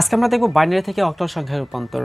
আজকে আমরা দেখব বাইনারি থেকে অক্টাল সংখ্যার রূপান্তর।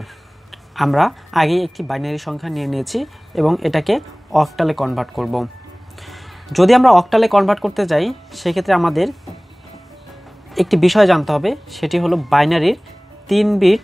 আমরা আগেই একটি বাইনারি সংখ্যা নিয়ে নিয়েছি এবং এটাকে অক্টালে কনভার্ট করব। যদি আমরা অক্টালে কনভার্ট করতে যাই, সেক্ষেত্রে আমাদের একটি বিষয় জানতে হবে, সেটি হলো বাইনারির তিন বিট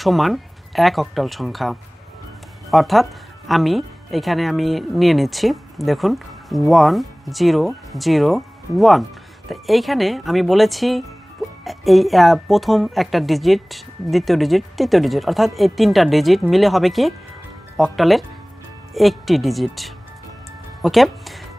সমান এক অক্টাল সংখ্যা। অর্থাৎ আমি, এখানে আমি নিয়ে নিচ্ছি, দেখুন ওয়ান জিরো জিরো ওয়ান তো এইখানে আমি বলেছি এই প্রথম একটা ডিজিট দ্বিতীয় ডিজিট তৃতীয় ডিজিট অর্থাৎ এই তিনটা ডিজিট মিলে হবে কি? অক্টালের একটি ডিজিট ওকে?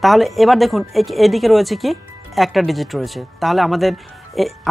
তাহলে এবার দেখুন এইদিকে রয়েছে কি? একটা ডিজিট রয়েছে। তাহলে আমাদের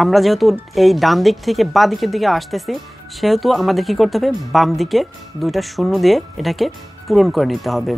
আমরা যেহেতু এই ডান দিক থেকে বা দিকের দিকে আসতেছি, সেহেতু আমাদের কি করতে হবে? বাম দিকে দুইটা শূন্য দিয়ে এটাকে পূরণ করে নিতে হবে।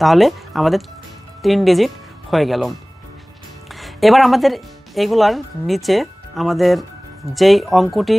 তাহলে আমাদের তিন ডিজিট হয়ে গেল। এবার আমাদের এগুলার নিচে আমাদের যেই অঙ্কটি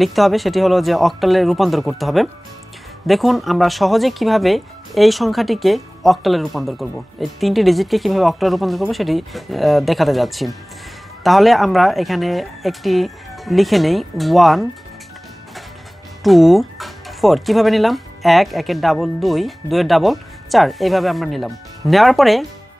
লিখতে হবে সেটি হলো যে অক্টালে রূপান্তর করতে হবে। দেখুন, আমরা সহজে কীভাবে এই সংখ্যাটিকে অক্টালে রূপান্তর করব? এই তিনটি ডিজিটকে কীভাবে অক্টালে রূপান্তর করব সেটি দেখাতে যাচ্ছি। তাহলে আমরা এখানে একটি লিখে নেই ওয়ান টু ফোর কীভাবে নিলাম? এক, একের ডাবল দুই, দুইয়ের ডাবল চার। এইভাবে আমরা নিলাম। নেওয়ার পরে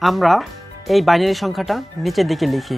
আমরা এই বাইনারি সংখ্যাটা নিচের দিকে লিখি।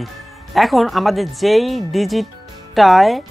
এখন আমাদের যেই ডিজিটটায়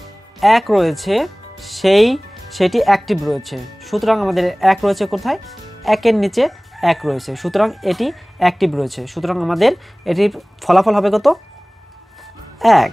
এক রয়েছে, সেই, সেটি অ্যাক্টিভ রয়েছে। সুতরাং আমাদের এক রয়েছে কোথায়? একের নিচে এক রয়েছে। সুতরাং এটি অ্যাক্টিভ রয়েছে। সুতরাং আমাদের এটির ফলাফল হবে কত? এক।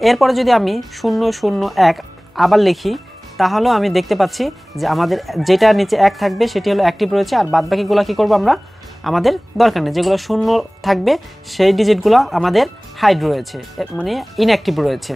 এরপরে যদি আমি শূন্য শূন্য, এক আবার লিখি, তাহলেও আমি দেখতে পাচ্ছি যে আমাদের যেটা নিচে এক থাকবে, সেটি হলো অ্যাক্টিভ রয়েছে। আর বাদ বাকিগুলো কী করব আমরা? আমাদের দরকার নেই। যেগুলো শূন্য থাকবে, সেই ডিজিটগুলো আমাদের হাইড রয়েছে মানে ইনঅ্যাক্টিভ রয়েছে।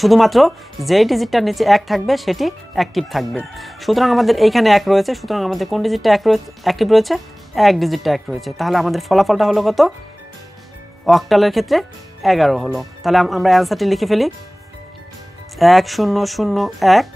শুধুমাত্র যেই ডিজিটটার নিচে এক থাকবে, সেটি অ্যাক্টিভ থাকবে। সুতরাং আমাদের এইখানে এক রয়েছে, সুতরাং আমাদের কোন ডিজিটটা এক রয়েছে অ্যাক্টিভ রয়েছে? এক ডিজিটটা এক রয়েছে। তাহলে আমাদের ফলাফলটা হলো কত? অক্টালের ক্ষেত্রে এগারো হলো। তাহলে আমরা অ্যান্সারটি লিখে ফেলি। এক শূন্য শূন্য এক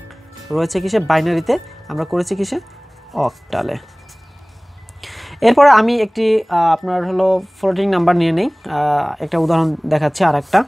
রয়েছে কিসে? বাইনারিতে আমরা করেছি কিসে? অক্টালে এরপরে আমি একটি আপনার হলো ফ্লোটিং নাম্বার নিয়ে নেই। একটা উদাহরণ দেখাচ্ছি আর একটা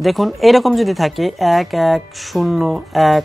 দেখুন এইরকম যদি থাকে, এক এক, শূন্য এক,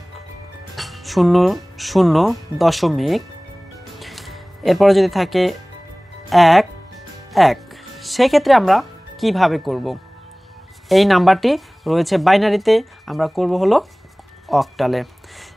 শূন্য শূন্য, দশমিক। এরপরে যদি থাকে, এক এক। সেক্ষেত্রে আমরা কীভাবে করব? এই নাম্বারটি রয়েছে বাইনারিতে, আমরা করব হলো অকটালে।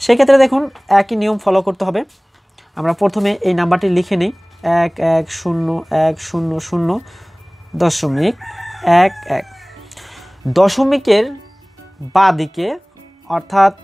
সেক্ষেত্রে দেখুন, একই নিয়ম ফলো করতে হবে। আমরা প্রথমে এই নাম্বারটি লিখে নিই। এক এক শূন্য এক শূন্য শূন্য, দশমিক এক এক। দশমিকের বা দিকে অর্থাৎ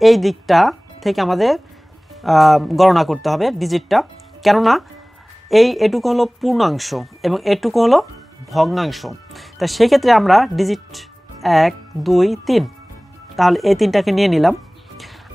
এই দিকটা থেকে আমাদের গণনা করতে হবে ডিজিটটা। কেননা এই এটুকু হলো পূর্ণাংশ এবং এটুকু হলো ভগ্নাংশ। তা সেক্ষেত্রে আমরা ডিজিট এক, দুই, তিন, তাহলে এই তিনটাকে নিয়ে নিলাম।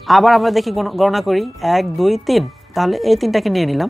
আবার আমরা দেখি গণ- গণনা করি, এক, দুই, তিন, তাহলে এই তিনটাকে নিয়ে নিলাম।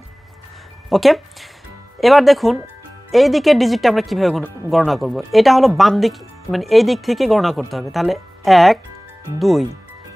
ওকে এবার দেখুন, এই দিকের ডিজিটটা আমরা কীভাবে গণ- গণনা করব? এটা হলো বাম দিক মানে এই দিক থেকে গণনা করতে হবে। তাহলে এক, দুই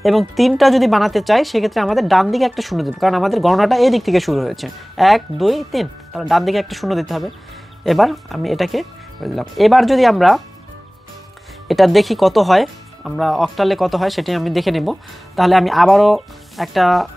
এবং তিনটা যদি বানাতে চাই, সেক্ষেত্রে আমাদের ডান দিকে একটা শূন্য দেবো, কারণ আমাদের গণনাটা এই দিক থেকে শুরু হয়েছে। এক, দুই, তিন, তাহলে ডান দিকে একটা শূন্য দিতে হবে। এবার আমি এটাকে দিলাম। এবার যদি আমরা এটা দেখি কত হয়, আমরা অক্টালে কত হয় সেটি আমি দেখে নেব। তাহলে আমি আবারও একটা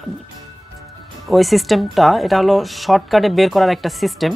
ওই সিস্টেমটা এটা হলো শর্টকাটে বের করার একটা সিস্টেম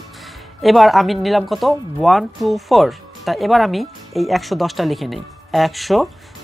এবার আমি নিলাম কত? ওয়ান টু ফোর তা এবার আমি এই একশো দশটা লিখে নিই। একশো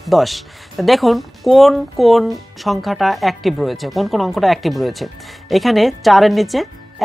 দশ। তা দেখুন, কোন কোন সংখ্যাটা অ্যাক্টিভ রয়েছে? কোন কোন অঙ্কটা অ্যাক্টিভ রয়েছে? এখানে চারের নিচে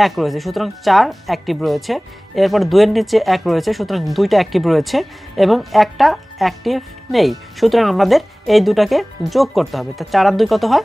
এক রয়েছে, সুতরাং চার অ্যাক্টিভ রয়েছে। এরপর দুইয়ের নিচে এক রয়েছে, সুতরাং দুইটা অ্যাক্টিভ রয়েছে এবং একটা অ্যাক্টিভ নেই। সুতরাং আমাদের এই দুটাকে যোগ করতে হবে। তা চার আর দুই কত হয়?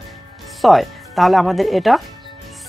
ছয়। তাহলে আমাদের এটা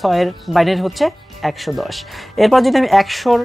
ছয়ের বাইনারি হচ্ছে একশো দশ। এরপর যদি আমি একশোর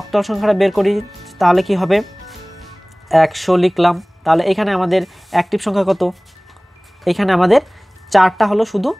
অক্টাল সংখ্যাটা বের করি, তাহলে কি হবে? একশো লিখলাম। তাহলে এখানে আমাদের অ্যাক্টিভ সংখ্যা কত? এখানে আমাদের চারটা হলো শুধু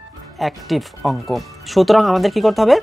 অ্যাক্টিভ অঙ্ক। সুতরাং আমাদের কি করতে হবে?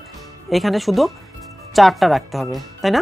এখানে শুধু চারটা রাখতে হবে, তাই না?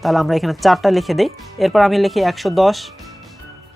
তাহলে আমরা এখানে চারটা লিখে দিই। এরপর আমি লিখি একশো দশ,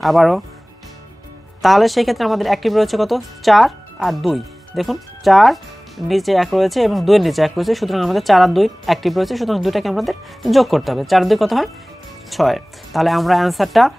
আবারও। তাহলে সেই ক্ষেত্রে আমাদের অ্যাক্টিভ রয়েছে কত? চার আর দুই। দেখুন, চার নিচে এক রয়েছে এবং দুইয়ের নিচে এক রয়েছে। সুতরাং আমাদের চার আর দুই অ্যাক্টিভ রয়েছে। সুতরাং দুইটাকে আমাদের যোগ করতে হবে। চার দুই কত হয়? ছয়। তাহলে আমরা অ্যান্সারটা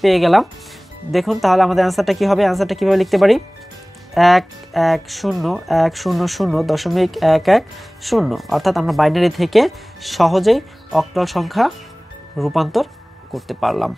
পেয়ে গেলাম। দেখুন, তাহলে আমাদের অ্যান্সারটা কী হবে? অ্যান্সারটা কীভাবে লিখতে পারি? এক এক, শূন্য এক, শূন্য শূন্য, দশমিক এক এক, শূন্য। অর্থাৎ আমরা বাইনারি থেকে সহজেই অক্টাল সংখ্যা রূপান্তর করতে পারলাম।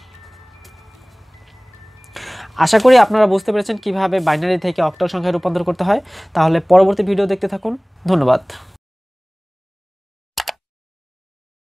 আশা করি আপনারা বুঝতে পেরেছেন কীভাবে বাইনারি থেকে অক্টাল সংখ্যায় রূপান্তর করতে হয়। তাহলে পরবর্তী ভিডিও দেখতে থাকুন। ধন্যবাদ।